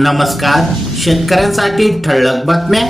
नमस्कार. शेतकऱ्यांसाठी ठळक बातम्या.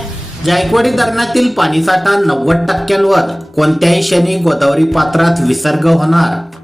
जायकवाडी धरणातील पाणीसाठा नव्वद टक्क्यांवर. कोणत्याही क्षणी गोदावरी पात्रात विसर्ग होणार.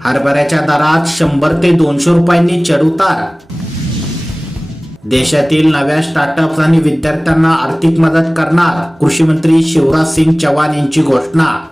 हरभऱ्याच्या दरात शंभर ते दोनशे रुपयांनी चढउतार देशातील नव्या स्टार्टअप्स आणि विद्यार्थ्यांना आर्थिक मदत करणार. कृषी मंत्री शिवराज सिंग चव्हाण यांची घोषणा.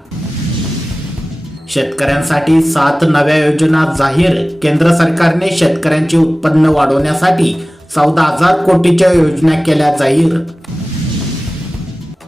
शेतकऱ्यांसाठी सात नव्या योजना जाहीर केंद्र सरकारने शेतकऱ्यांचे उत्पन्न वाढवण्यासाठी चौदा हजार कोटीच्या योजना केल्या जाहीर.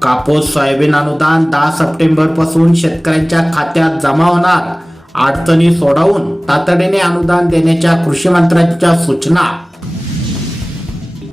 कापूस सोयाबीन अनुदान दहा सप्टेंबरपासून शेतकऱ्यांच्या खात्यात जमा होणार. अडचणी सोडवून तातडीने अनुदान देण्याच्या कृषी मंत्र्यांच्या सूचना.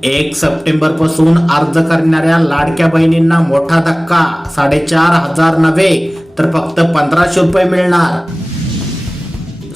एक सप्टेंबरपासून अर्ज करणाऱ्या लाडक्या बहिणींना मोठा धक्का. साडेचार हजार नव्हे तर फक्त पंधराशे रुपये मिळणार.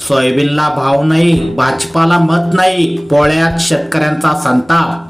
सोयाबीनला भाव नाही भाजपाला मत नाही पोळ्यात शेतकऱ्यांचा संताप.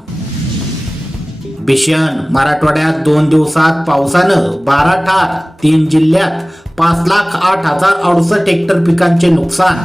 भीषण मराठवाड्यात दोन दिवसात पावसानं बारा ठार तीन जिल्ह्यात पाच लाख आठ हजार अडुसष्ट हेक्टर पिकांचे नुकसान.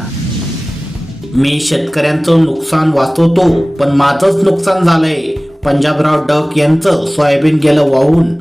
मी शेतकऱ्यांचं नुकसान वाचवतो पण माझंच नुकसान झालंय. पंजाबराव डक यांचं सोयाबीन गेलं वाहून.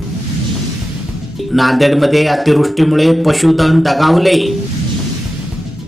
नांदेडमध्ये अतिवृष्टीमुळे पशुधन दगावले.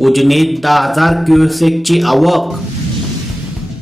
उजनीत दहा हजार क्युसेकची आवक.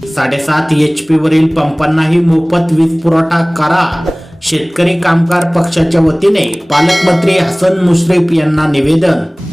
साडेसात एच पी वरील पंपांनाही मोफत वीज पुरवठा करा. शेतकरी कामगार पक्षाच्या वतीने पालकमंत्री हसन मुश्रीफ यांना निवेदन.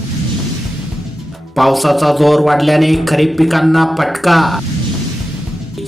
पावसाचा जोर वाढल्याने खरीप पिकांना फटका.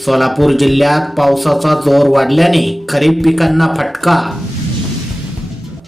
सोलापूर जिल्ह्यात पावसाचा जोर वाढल्याने खरीप पिकांना फटका.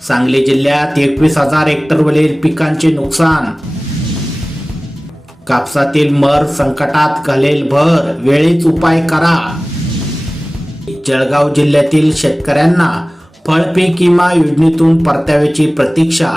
सांगली जिल्ह्यात एकवीस हजार हेक्टरवरील पिकांचे नुकसान. कापसातील मर संकटात घालेल भर वेळीच उपाय करा. जळगाव जिल्ह्यातील शेतकऱ्यांना फळपीक विमा योजनेतून परताव्याची प्रतीक्षा.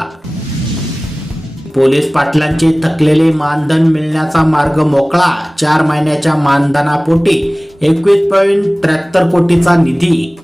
पोलीस पाटलांचे थकलेले मानधन मिळण्याचा मार्ग मोकळा. चार महिन्याच्या मानधनापोटी एकवीस पॉईंट त्र्याहत्तर कोटीचा निधी.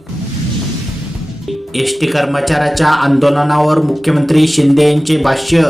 एस टी कर्मचाऱ्याच्या आंदोलनावर मुख्यमंत्री शिंदे यांचे भाष्य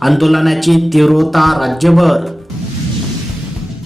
आंदोलनाची तीव्रता राज्यभर.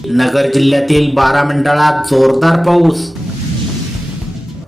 नगर जिल्ह्यातील बारा मंडळात जोरदार पाऊस.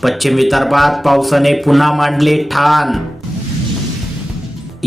पश्चिम विदर्भात पावसाने पुन्हा मांडले ठाण.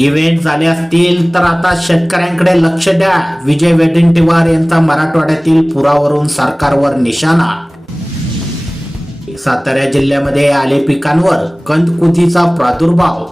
इव्हेंट झाले असतील तर आता शेतकऱ्यांकडे लक्ष द्या. विजय वेडेंटिवार यांचा मराठवाड्यातील पुरावरून सरकारवर निशाणा. सातारा जिल्ह्यामध्ये आले पिकांवर कंदकुतीचा प्रादुर्भाव.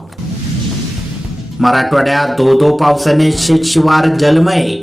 मराठवाड्यात धो धो पावसाने शेतशिवार जलमय.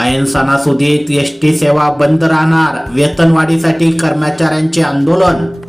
ऐन सणासुदीत एस टी सेवा बंद राहणार. वेतनवाढीसाठी कर्मचाऱ्यांचे आंदोलन.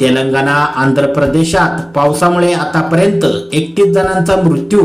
तेलंगणा आंध्र प्रदेशात पावसामुळे आतापर्यंत एकतीस जणांचा मृत्यू.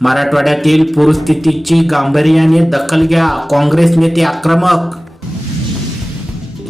मराठवाड्यातील पूरस्थितीची गांभीर्याने दखल घ्या काँग्रेस नेते आक्रमक.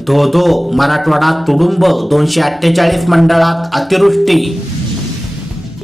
धो धो मराठवाडा तुडुंब दोनशे अठ्ठेचाळीस मंडळात अतिवृष्टी.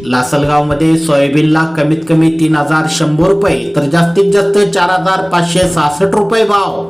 लासलगावमध्ये सोयाबीनला कमीत कमी तीन हजार शंभर रुपये तर जास्तीत जास्त चार हजार पाचशे सहासष्ट रुपये भाव.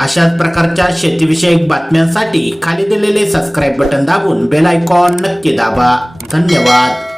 अशाच प्रकारच्या शेतीविषयक बातम्यांसाठी खाली दिलेले सबस्क्राईब बटन दाबून बेल आयकॉन नक्की दाबा. धन्यवाद.